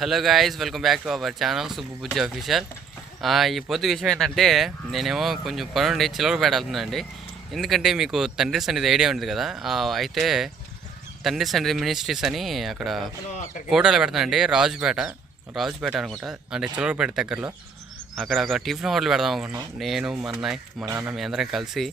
Hello guys welcome back to our channel Subbu Bujji official ఈ పొద్దు విషయం ఏంటంటే నేనేమో కొంచెం పనుండి చిలకపేట వెళ్తున్నానండి ఎందుకంటే మీకు తండ్రి సన్నిధి ఐడియా ఉంది కదా అయితే తండ్రి సన్నిధి మినిస్ట్రీస్ అని అక్కడ కోటలో పెడతానండి రాజుపేట రాజుపేట అనుకుంటా అంటే చిలకపేట దగ్గరలో. అక్కడ ఒక టిఫిన్ హోటల్ పెడదాం అనుకుంటున్నాం. నేను మా అన్నయ్య మా నాన్న మీ అందరం కలిసి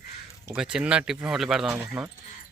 ఒక చిన్న టిఫిన్ హోటల్ పెడదాం అనుకుంటున్నాం.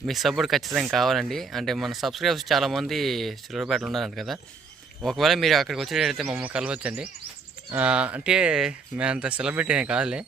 మీ సపోర్ట్ ఖచ్చితంగా కావాలండి. అంటే మన సబ్స్క్రైబర్స్ చాలామంది చిలకపేటలో ఉన్నారంట కదా. ఒకవేళ మీరు అక్కడికి వచ్చేటైతే మమ్మల్ని కలవచ్చండి. అంటే మేము అంత సెలబ్రిటీ కాదులే.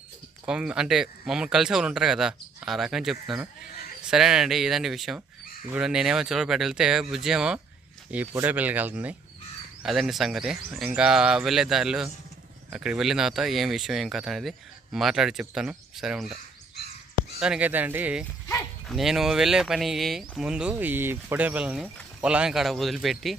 అంటే మమ్మల్ని కలిసే వాళ్ళు ఉంటారు కదా ఆ రకం చెప్తున్నాను. సరేనండి ఇదండి విషయం. ఇప్పుడు నేనేమో చిలకపేట వెళ్తే బుజ్జి ఏమో ఈ పొడే పిల్లలకి వెళ్తుంది. అదండి సంగతి. ఇంకా వెళ్ళే దారిలో అక్కడికి వెళ్ళిన తర్వాత ఏం విషయం ఏం కథ అనేది మాట్లాడి చెప్తాను. సరే ఉంటా. దానికైతే అండి నేను వెళ్ళే పనికి ముందు ఈ పొడే పిల్లని పొలానికి కాడ వదిలిపెట్టి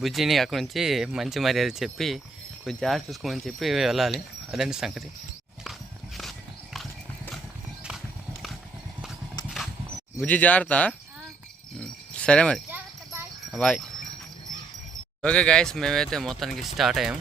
బుజ్జిని అక్కడి నుంచి మంచి మర్యాద చెప్పి కొంచెం జాగ్రత్త చూసుకోమని చెప్పి వెళ్ళాలి. అదండి సంగతి. బుజ్జి జాగ్రత్త? సరే మరి. బాయ్. ఓకే గాయస్ మేమైతే మొత్తానికి స్టార్ట్ అయ్యాం.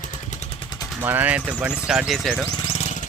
మా నాన్న అయితే బండి స్టార్ట్ చేశాడు.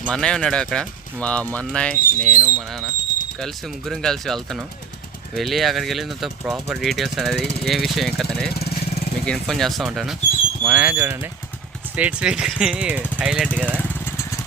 మా అన్నయ్య ఉన్నాడు అక్కడ. మా మా అన్నయ్య నేను మా నాన్న కలిసి ముగ్గురం కలిసి వెళ్తాను వెళ్ళి అక్కడికి వెళ్ళిన తర్వాత ప్రాపర్ డీటెయిల్స్ అనేది ఏ విషయం ఏం కథ అనేది మీకు ఇన్ఫార్మ్ చేస్తూ ఉంటాను. మా చూడండి స్వీట్ స్వీట్ హైలైట్ కదా.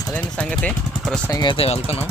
అదే సంగతి? ప్రస్తుతంగా అయితే వెళ్తున్నాం.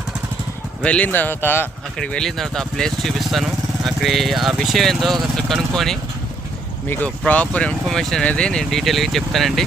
వెళ్ళిన తర్వాత అక్కడికి వెళ్ళిన తర్వాత ఆ ప్లేస్ చూపిస్తాను. అక్కడ ఆ విషయం ఏందో అసలు కనుక్కొని మీకు ప్రాపర్ ఇన్ఫర్మేషన్ అనేది నేను డీటెయిల్గా చెప్తానండి.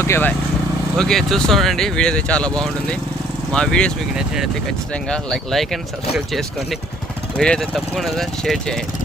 Okay bye. ఓకే చూస్తానండి వీడియో అయితే చాలా బాగుంటుంది. మా వీడియోస్ మీకు నచ్చినట్లయితే ఖచ్చితంగా లైక్ లైక్ అండ్ సబ్స్క్రైబ్ చేసుకోండి. వీడియో అయితే తప్పకుండా షేర్ చేయండి.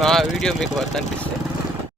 మా వీడియో మీకు వర్త్ అనిపిస్తే.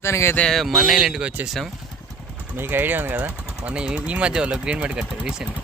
దానికైతే మన్నయ్య ఇంటికి వచ్చేసాం. మీకు ఐడియా ఉంది కదా? మొన్న ఈ- మధ్య వాళ్ళు గ్రీన్ మెడ్ కట్టారు రీసెంట్గా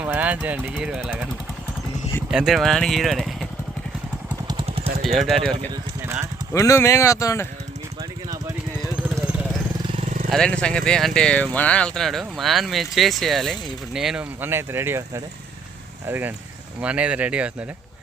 మా చూడండి హీరో అలాగా అంతే మా నాన్న హీరోనే ఏ డాడీ వరకు ఉండు మేము కూడా వస్తాం ఉండు. అదండి సంగతి? అంటే మా నాన్న వెళ్తున్నాడు. మా నాన్న మేము చేసి చేయాలి. ఇప్పుడు నేను మొన్న అయితే రెడీ అవుతున్నాడు. అదిగండి మొన్న అయితే రెడీ అవుతున్నాడు.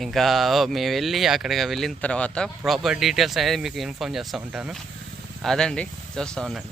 ఇంకా మేము వెళ్ళి అక్కడికి వెళ్ళిన తర్వాత ప్రాపర్ డీటెయిల్స్ అనేది మీకు ఇన్ఫామ్ చేస్తూ ఉంటాను. అదండి చూస్తూ ఉండండి.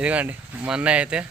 ఇదిగోండి మా అన్నయ్య అయితే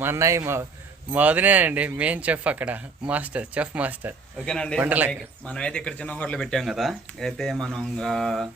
మా అన్నయ్య మా మా వదినే అండి మెయిన్ చెఫ్ అక్కడ మాస్టర్ చెఫ్ మాస్టర్ ఓకేనండి. వంటలకి. మనమైతే- మనమైతే ఇక్కడ చిన్న హోటల్ పెట్టాం కదా. అయితే మనం ఇంకా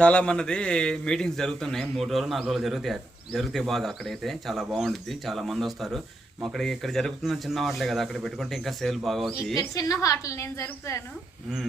చాలా మంది మీటింగ్స్ జరుగుతున్నాయి. మూడు రోజులు నాలుగు రోజులు జరుగుతాయి జరుగుతాయి బాగా అక్కడైతే. చాలా బాగుంటుంది చాలా మంది వస్తారు. అక్కడ ఇక్కడ జరుగుతున్న చిన్న హోటలే కదా అక్కడ పెట్టుకుంటే ఇంకా సేల్ బాగా అవుతాయి ఇక్కడ చిన్న హోటల్ నేను జరుపుతాను.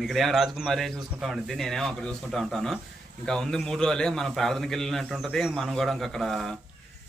ఇక్కడ ఏమో రాజకుమారి చూసుకుంటా ఉండిద్ది నేనేమో అక్కడ చూసుకుంటా ఉంటాను. ఇంకా ఉంది మూడు రోజులే మనం ప్రార్థనకి వెళ్ళినట్టు ఉంటుంది మనం కూడా ఇంకా అక్కడ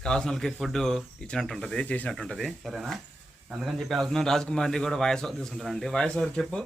కావాల్సిన వాళ్ళకి ఫుడ్ ఇచ్చినట్టు ఉంటుంది చేసినట్టు ఉంటుంది సరేనా? అందుకని చెప్పి వెళ్తున్నాం రాజకుమారిని కూడా వాయిస్ ఓవర్ తీసుకుంటానండి. వాయిస్ ఓవర్ చెప్పు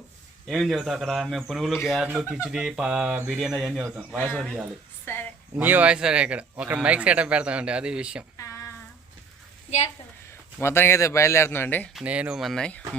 ఏమేం చెబుతావు అక్కడ? మేము పునుగులు గ్యార్లు కిచిడి పా బిర్యానీ ఏం చెబుతాం? వాయిస్ ఓవర్ చేయాలి సరే. నీ వాయిస్ సరే ఇక్కడ. ఒక మైక్ సెటప్ పెడతామండి అది విషయం. మొత్తానికి అయితే బయలుదేరుతున్నాం అండి నేను మా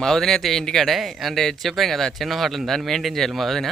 మా వదిన అయితే ఇంటికాడే. అంటే చెప్పాం కదా చిన్న హోటల్ దాన్ని మెయింటైన్ చేయాలి మా వదిన.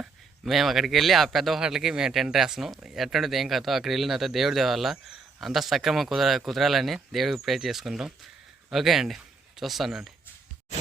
మేము అక్కడికి వెళ్ళి ఆ పెద్ద హోటల్కి మేము టెంట్ వేస్తున్నాం ఎట్టుండేది ఏం కాదు. అక్కడ వెళ్ళిన తర్వాత దేవుడి దేవాల అంతా సక్రమ కుదర కుదరాలని దేవుడికి ప్రే చేసుకుంటాం. ఓకే అండి. చూస్తానండి.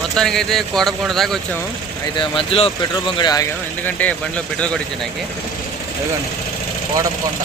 మొత్తానికి అయితే కోటపకొండ దాకా వచ్చాము. అయితే మధ్యలో పెట్రోల్ బంక్ కూడా ఆగాము. ఎందుకంటే బండిలో పెట్రోల్ కొట్టించడానికి అదిగోండి కోటపకొండ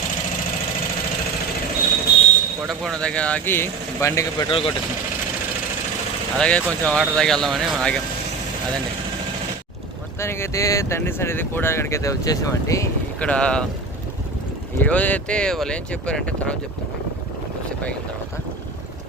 కోటపకొండ దగ్గర ఆగి బండికి పెట్రోల్ కొట్టించాం అలాగే కొంచెం వాటర్ తాగి వెళ్దామని ఆగాం. అదండి. మొత్తానికైతే తండ్రి సన్నిధి కూడా ఇక్కడికైతే వచ్చేసామండి. ఇక్కడ ఈరోజు అయితే వాళ్ళు ఏం చెప్పారంటే తర్వాత చెప్తాను. కొద్దిసేపు అయిన తర్వాత.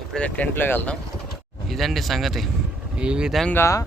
ఇప్పుడైతే టెంట్లోకి వెళ్దాం. ఇదండి సంగతి. ఈ విధంగా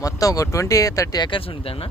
మొత్తం ఒక ట్వంటీ థర్టీ ఎకర్స్ ఉంటుంది అన్న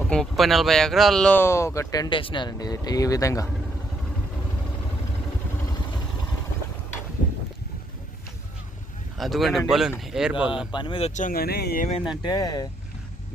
ఒక ముప్పై నలభై ఎకరాల్లో ఒక టెంట్ వేసినారండి ఈ విధంగా. అదిగోండి బలూన్ ఎయిర్ పని మీద వచ్చాం కానీ ఏమైందంటే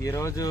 ఈరోజు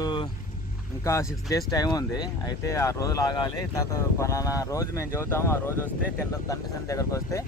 ఇంకా సిక్స్ డేస్ టైం ఉంది. అయితే ఆ రోజులు ఆగాలి తర్వాత పలానా రోజు మేము చదువుతాము ఆ రోజు వస్తే తిన్న తండ్రి సంత దగ్గరకు వస్తే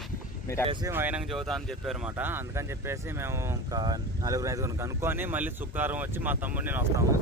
మీరు చెప్పేసి మైనంగా చదువుతా అని చెప్పారు అనమాట అందుకని చెప్పేసి మేము ఇంకా నలుగురు ఐదుగురు కనుక్కొని మళ్ళీ శుక్రవారం వచ్చి మా తమ్ముడు నేను వస్తాము.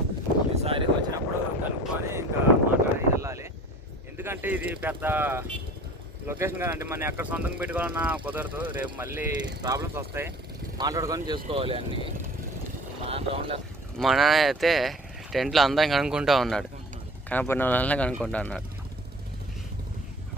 ఈసారి వచ్చినప్పుడు కనుక్కొని ఇంకా మాట్లాడి వెళ్ళాలి. ఎందుకంటే ఇది పెద్ద లొకేషన్ కదండి. మనం ఎక్కడ సొంతంగా పెట్టుకోవాలన్నా కుదరదు. రేపు మళ్ళీ ప్రాబ్లమ్స్ వస్తాయి. మాట్లాడుకొని చేసుకోవాలి అన్ని. మా నాన్న అయితే టెంట్లో అందరం కనుక్కుంటా ఉన్నాడు. కనపడిన వాళ్ళని కనుక్కుంటా ఉన్నాడు.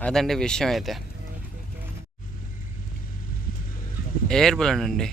అదండి విషయం అయితే. ఎయిర్ బలూన్ అండి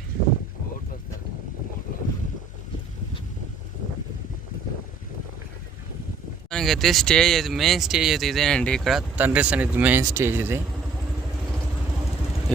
అయితే స్టేజ్ అయితే మెయిన్ స్టేజ్ అయితే ఇదేనండి ఇక్కడ. తండ్రి సన్నిధి మెయిన్ స్టేజ్ ఇది.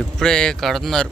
ఇప్పుడే కడుతున్నారు.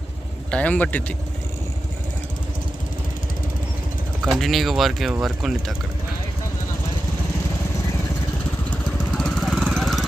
టైం పట్టిద్ది. కంటిన్యూగా వర్క్ వర్క్ ఉండిద్ది అక్కడ.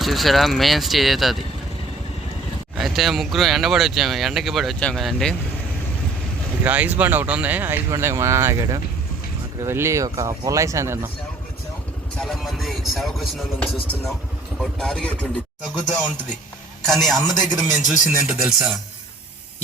చూసారా? మెయిన్ స్టేజ్ అయితే అది. అయితే ముగ్గురు ఎండబడి వచ్చాము ఎండకి పడి వచ్చాము కదండి. ఇక్కడ ఐస్ బండ్ ఒకటి ఉంది ఐస్ బండ్ దగ్గర మా నాన్న ఆగాడు. అక్కడ వెళ్ళి ఒక పుల్ల ఐస్ అని తిందాం చాలా మంది చూస్తున్నాం. ఒక టార్గెట్ ఉంది తగ్గుతూ ఉంటుంది. కానీ అన్న దగ్గర మేము చూసింది ఏంటో తెలుసా?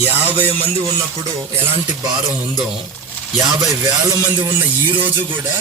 యాభై మంది ఉన్నప్పుడు ఎలాంటి భారం ఉందో యాభై వేల మంది ఉన్న ఈ రోజు కూడా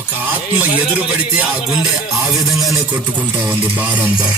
ఒక ఆత్మ ఎదురు పడితే ఆ గుండె ఆ విధంగానే కొట్టుకుంటా ఉంది భారంతో.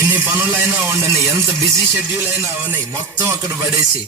ఎన్ని పనులైనా ఉండని ఎంత బిజీ షెడ్యూల్ అయినా అవన్నీ మొత్తం అక్కడ పడేసి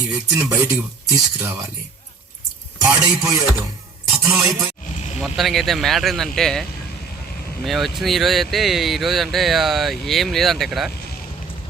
ఈ వ్యక్తిని బయటికి తీసుకురావాలి. పాడైపోయాడు. పతనం అయిపోయి మొత్తానికి అయితే మ్యాటర్ ఏంటంటే మేము వచ్చిన ఈరోజు అయితే ఈరోజు అంటే ఏం లేదంటే ఇక్కడ.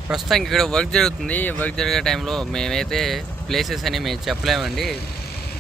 ప్రస్తుతానికి ఇక్కడ వర్క్ జరుగుతుంది. వర్క్ జరిగే టైంలో మేమైతే ప్లేసెస్ అని మేము చెప్పలేమండి.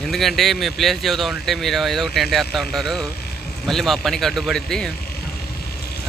ఎందుకంటే మీ ప్లేస్ చెబుతూ ఉంటే మీరు ఏదో ఒక టెంట్ వేస్తూ ఉంటారు. మళ్ళీ మా పనికి అడ్డుపడిద్ది.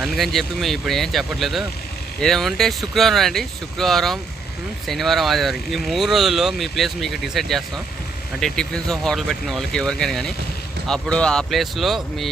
అందుకని చెప్పి మేము ఇప్పుడు ఏం చెప్పట్లేదు. ఏదైనా ఉంటే శుక్రవారం అండి శుక్రవారం శనివారం ఆదివారం ఈ మూడు రోజుల్లో మీ ప్లేస్ మీకు డిసైడ్ చేస్తాం. అంటే టిఫిన్స్ హోటల్ పెట్టిన వాళ్ళకి ఎవరికైనా కానీ. అప్పుడు ఆ ప్లేస్లో మీ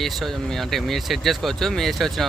అంటే మీరు సెట్ చేసుకోవచ్చు. మీ ఇష్టం వచ్చిన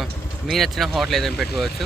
మీ నచ్చిన హోటల్ ఏదైనా పెట్టుకోవచ్చు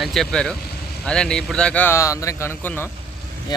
అని చెప్పారు. అదండి ఇప్పుడు దాకా అందరం కనుక్కున్నాం.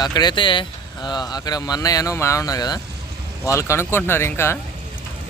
అక్కడైతే అక్కడ మా మా ఉన్నారు కదా. వాళ్ళు కనుక్కుంటున్నారు ఇంకా.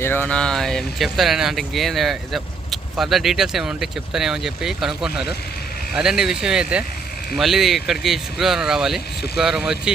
ఏమైనా ఏం చెప్తారని అంటే ఇంకేం ఫర్దర్ డీటెయిల్స్ ఏమైనా ఉంటే చెప్తారేమో అని చెప్పి కనుక్కుంటున్నారు. అదండి విషయం అయితే. మళ్ళీ ఇక్కడికి శుక్రవారం రావాలి. శుక్రవారం వచ్చి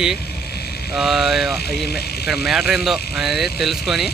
ఈ ఇక్కడ మ్యాటర్ ఏందో అనేది తెలుసుకొని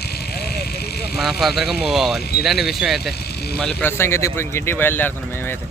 మనం ఫర్దర్గా మూవ్ అవ్వాలి. ఇదండి విషయం అయితే. మళ్ళీ ప్రస్తుతానికి అయితే ఇప్పుడు ఇంక ఇంటికి బయలుదేరుతున్నాం మేమైతే.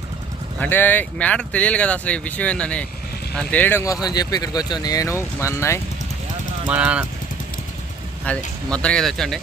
అంటే మ్యాటర్ తెలియదు కదా అసలు ఈ విషయం ఏందని. అని తెలియడం కోసం చెప్పి ఇక్కడికి వచ్చాం నేను మా అన్నయ్య మా నాన్న. అదే మొత్తానికి అయితే వచ్చండి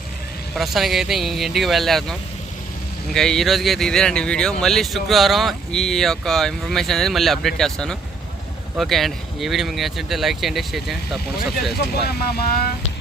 ప్రస్తుతానికి అయితే ఇంటికి బయలుదేరుతున్నాం. ఇంకా ఈ రోజుకి అయితే ఇదేనండి వీడియో. మళ్ళీ శుక్రవారం ఈ యొక్క ఇన్ఫర్మేషన్ అనేది మళ్ళీ అప్డేట్ చేస్తాను. ఓకే అండి. ఈ వీడియో మీకు నచ్చితే లైక్ చేయండి షేర్ చేయండి. తప్పకుండా సబ్స్క్రైబ్ చేసుకోండి.